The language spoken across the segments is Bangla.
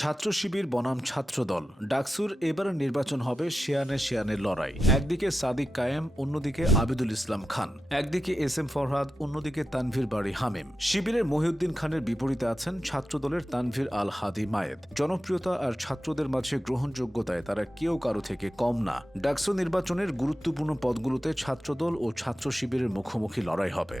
ছাত্র শিবির বনাম ছাত্রদল। ডাকসুর এবার নির্বাচন হবে শেয়ানে শেয়ানের লড়াই। একদিকে সাদিক কায়েম, অন্যদিকে আবিদুল ইসলাম খান। একদিকে এস এম ফরহাদ, অন্যদিকে তানভীর বাড়ি হামিম। শিবিরের মহিউদ্দিন খানের বিপরীতে আছেন ছাত্রদলের তানভীর আল হাদি মায়েদ। জনপ্রিয়তা আর ছাত্রদের মাঝে গ্রহণযোগ্যতায় তারা কেউ কারও থেকে কম না। ডাকসু নির্বাচনের গুরুত্বপূর্ণ পদগুলোতে ছাত্রদল ও ছাত্র শিবিরের মুখোমুখি লড়াই হবে।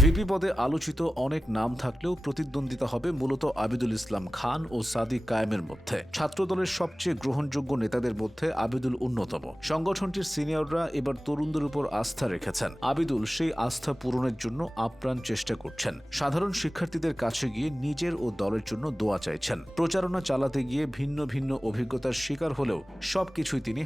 ভিপি পদে আলোচিত অনেক নাম থাকলেও প্রতিদ্বন্দ্বিতা হবে মূলত আবিদুল ইসলাম খান ও সাদিক কায়েমের মধ্যে। ছাত্রদলের সবচেয়ে গ্রহণযোগ্য নেতাদের মধ্যে আবিদুল অন্যতম। সংগঠনটির সিনিয়ররা এবার তরুণদের উপর আস্থা রেখেছেন। আবিদুল সেই আস্থা পূরণের জন্য আপ্রাণ চেষ্টা করছেন। সাধারণ শিক্ষার্থীদের কাছে গিয়ে নিজের ও দলের জন্য দোয়া চাইছেন। প্রচারণা চালাতে গিয়ে ভিন্ন ভিন্ন অভিজ্ঞতার শিকার হলেও সবকিছুই তিনি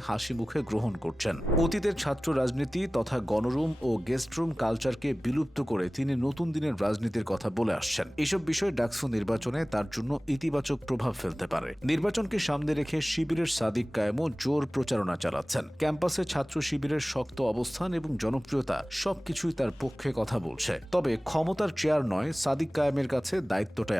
হাসি মুখে গ্রহণ করছেন। অতীতের ছাত্র রাজনীতি তথা গণরুম ও গেস্টরুম কালচারকে বিলুপ্ত করে তিনি নতুন দিনের রাজনীতির কথা বলে আসছেন। এসব বিষয় ডাকসু নির্বাচনে তার জন্য ইতিবাচক প্রভাব ফেলতে পারে। নির্বাচনকে সামনে রেখে শিবিরের সাদিক কায়েমও জোর প্রচারণা চালাচ্ছেন। ক্যাম্পাসে ছাত্র শিবিরের শক্ত অবস্থান এবং জনপ্রিয়তা সবকিছুই তার পক্ষে কথা বলছে। তবে ক্ষমতার চেয়ার নয়, সাদিক কায়েমের কাছে দায়িত্বটাই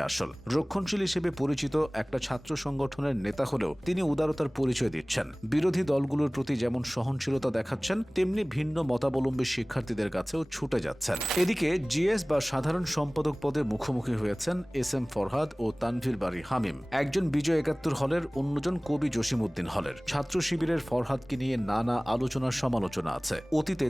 আসল। রক্ষণশীল হিসেবে পরিচিত একটা ছাত্র সংগঠনের নেতা হলেও তিনি উদারতার পরিচয় দিচ্ছেন। বিরোধী দলগুলোর প্রতি যেমন সহনশীলতা দেখাচ্ছেন, তেমনি ভিন্ন মতাবলম্বী শিক্ষার্থীদের কাছেও ছুটে যাচ্ছেন। এদিকে জিএস বা সাধারণ সম্পাদক পদে মুখোমুখি হয়েছেন এস এম ফরহাদ ও তানভীর বাড়ি হামিম। একজন বিজয় একাত্তর হলের অন্যজন কবি জসিমউদ্দিন হলের। ছাত্র শিবিরের ফরহাদকে নিয়ে নানা আলোচনা, সমালোচনা আছে। অতীতে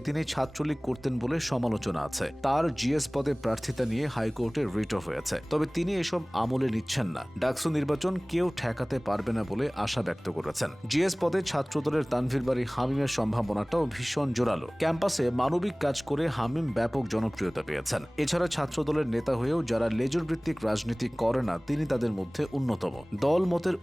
তিনি ছাত্রলীগ করতেন বলে সমালোচনা আছে। তার জিএস পদে প্রার্থিতা নিয়ে হাইকোর্টে রিটও হয়েছে। তবে তিনি এসব আমলে নিচ্ছেন না। ডাকসু নির্বাচন কেউ ঠেকাতে পারবে না বলে আশা ব্যক্ত করেছেন। জিএস পদে ছাত্রদলের তানভীর বাড়ি হামিমের সম্ভাবনাটাও ভীষণ জোরালো। ক্যাম্পাসে মানবিক কাজ করে হামিম ব্যাপক জনপ্রিয়তা পেয়েছেন। এছাড়া ছাত্রদলের নেতা হয়েও যারা লেজর ভিত্তিক রাজনীতি করে না, তিনি তাদের মধ্যে অন্যতম। দল মতের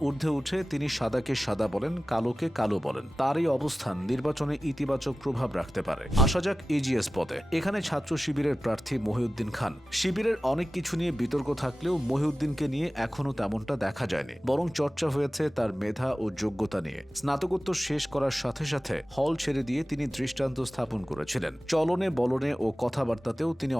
ঊর্ধ্বে উঠে তিনি সাদাকে সাদা বলেন, কালোকে কালো বলেন। তার এই অবস্থান নির্বাচনে ইতিবাচক প্রভাব রাখতে পারে। আসা যাক এজিএস পদে। এখানে ছাত্র শিবিরের প্রার্থী মহিউদ্দিন খান। শিবিরের অনেক কিছু নিয়ে বিতর্ক থাকলেও মহিউদ্দিনকে নিয়ে এখনও তেমনটা দেখা যায়নি। বরং চর্চা হয়েছে তার মেধা ও যোগ্যতা নিয়ে। স্নাতকোত্তর শেষ করার সাথে সাথে হল ছেড়ে দিয়ে তিনি দৃষ্টান্ত স্থাপন করেছিলেন। চলনে বলনে ও কথাবার্তাতেও তিনি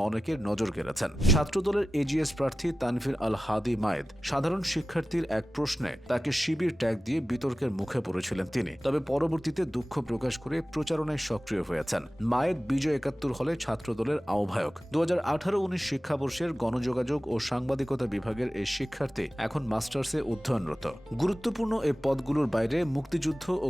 অনেকের নজর কেড়েছেন। ছাত্রদলের এজিএস প্রার্থী তানভীর আল হাদি মায়েদ সাধারণ শিক্ষার্থীর এক প্রশ্নে তাকে শিবির ট্যাগ দিয়ে বিতর্কের মুখে পড়েছিলেন তিনি। তবে পরবর্তীতে দুঃখ প্রকাশ করে প্রচারণায় সক্রিয় হয়েছেন। মায়েদ বিজয় একাত্তর হলে ছাত্রদলের আহ্বায়ক। দু হাজার আঠারো উনিশ শিক্ষাবর্ষের গণযোগাযোগ ও সাংবাদিকতা বিভাগের এই শিক্ষার্থী এখন মাস্টার্সে অধ্যয়নরত। গুরুত্বপূর্ণ এই পদগুলোর বাইরে মুক্তিযুদ্ধ ও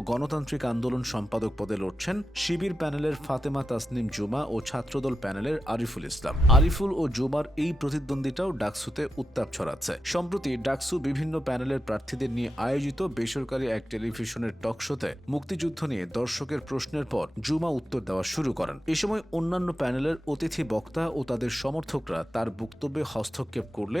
গণতান্ত্রিক আন্দোলন সম্পাদক পদে লড়ছেন শিবির প্যানেলের ফাতেমা তাসনিম জুমা ও ছাত্রদল প্যানেলের আরিফুল ইসলাম। আরিফুল ও জুমার এই প্রতিদ্বন্দ্বিতাও ডাকসুতে উত্তাপ ছড়াচ্ছে। সম্প্রতি ডাকসু বিভিন্ন প্যানেলের প্রার্থীদের নিয়ে আয়োজিত বেসরকারি এক টেলিভিশনের টক শোতে মুক্তিযুদ্ধ নিয়ে দর্শকের প্রশ্নের পর জুমা উত্তর দেওয়া শুরু করেন। এ সময় অন্যান্য প্যানেলের অতিথি বক্তা ও তাদের সমর্থকরা তার বক্তব্যে হস্তক্ষেপ করলে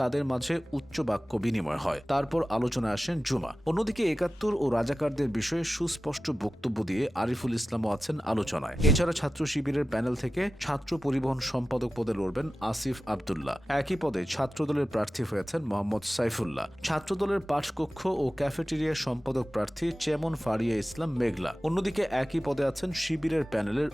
তাদের মাঝে উচ্চ বাক্য বিনিময় হয়। তারপর আলোচনায় আসেন জুমা। অন্যদিকে একাত্তর ও রাজাকারদের বিষয়ে সুস্পষ্ট বক্তব্য দিয়ে আরিফুল ইসলামও আছেন আলোচনায়। এছাড়া ছাত্র শিবিরের প্যানেল থেকে ছাত্র পরিবহন সম্পাদক পদে লড়বেন আসিফ আবদুল্লাহ। একই পদে ছাত্রদলের প্রার্থী হয়েছেন মোহাম্মদ সাইফুল্লাহ। ছাত্রদলের পাঠকক্ষ ও ক্যাফেটেরিয়ার সম্পাদক প্রার্থী চেমন ফারিয়া ইসলাম মেঘলা। অন্যদিকে একই পদে আছেন শিবিরের প্যানেলের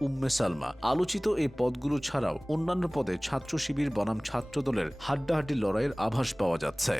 উম্মে সালমা। আলোচিত এই পদগুলো ছাড়াও অন্যান্য পদে ছাত্র শিবির বনাম ছাত্রদলের হাড্ডাহাড্ডি লড়াইয়ের আভাস পাওয়া যাচ্ছে।